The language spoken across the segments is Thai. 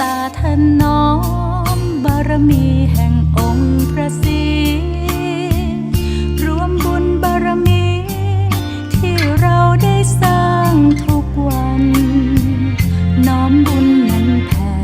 ตาถนอมบารมีแห่งองค์พระศรีรวมบุญบารมี ที่เราได้สร้างทุกวัน น้อมบุญนั้นแผ่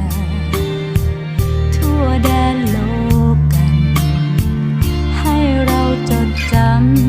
ทั่วแดนโลกกัน ให้เราจดจ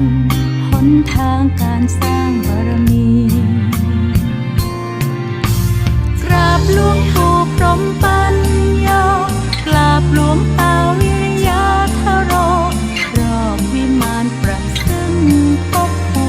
ำหนทางการสร้างบารมี กราบหลวงปู่ มปัญญากราบหลวงตาวิริยาทโร รอบวิมานประซึ่งภพภู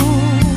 มิ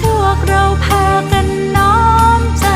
พวกเราพากันน้อมใจ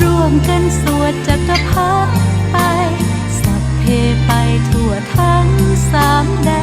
ร่วมกันสวดจักรพรรดิไป สัพเพไปทั่วทั้งสามแดน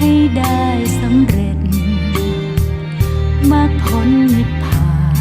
ให้ได้สำเร็จมากผลนิพพาน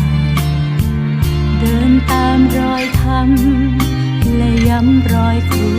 เดินตามรอยธรรมและย้ำรอยครู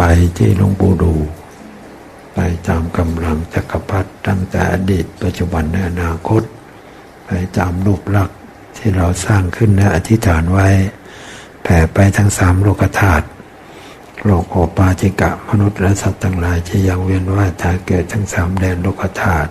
ไปที่หลวงปู่ดู ไปตามกำลังจักรพรรดิตั้งแต่อดีตปัจจุบันและอนาคต ไปตามรูปลักษณ์ที่เราสร้างขึ้นและอธิษฐานไว้ แผ่ไปทั้งสามโลกธาตุโลกโอปาจิกะมนุษย์และสัตว์ทั้งหลายที่ยังเวียนว่ายตายเกิดทั้งสามแดนโลกธาตุ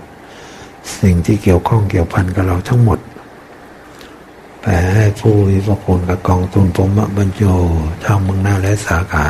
สิ่งที่เกี่ยวข้องเกี่ยวพันกับเราทั้งหมดแผ่ให้ผู้มีพระคุณกับกองทุนพรมบรรโยทั้งเมืองหน้าและสาขา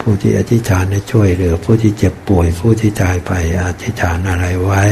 ผู้ที่อธิษฐานให้ช่วยเหลือผู้ที่เจ็บป่วยผู้ที่ตายไปอธิษฐานอะไรไว้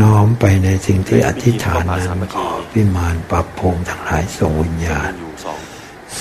น้อมไปในสิ่งที่อธิษฐานนั้นขอพิมานปรับภูมิทั้งหลายส่งวิญญาณ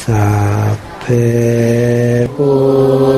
สัพเพพุ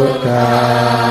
ทธา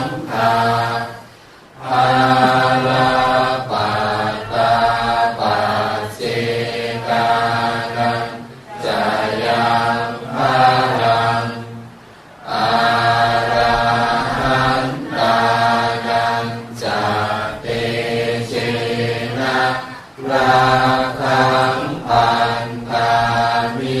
มิ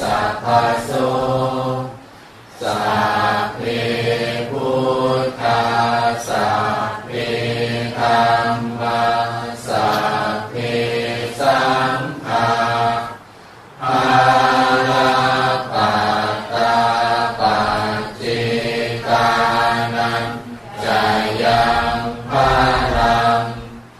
สัพพโส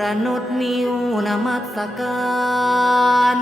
ประนุนิวนมัสการ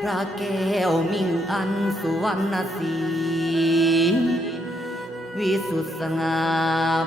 พระแก้วมิ่งอันสุวรรณสีวิสุทธสงา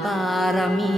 บารมี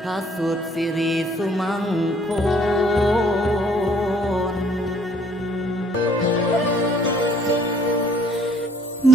พระสุดสิริสุมังคล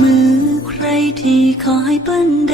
มือใครที่ขอให้เปั้น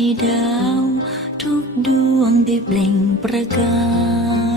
ให้ดาว ทุกดวงได้เปล่งประกาย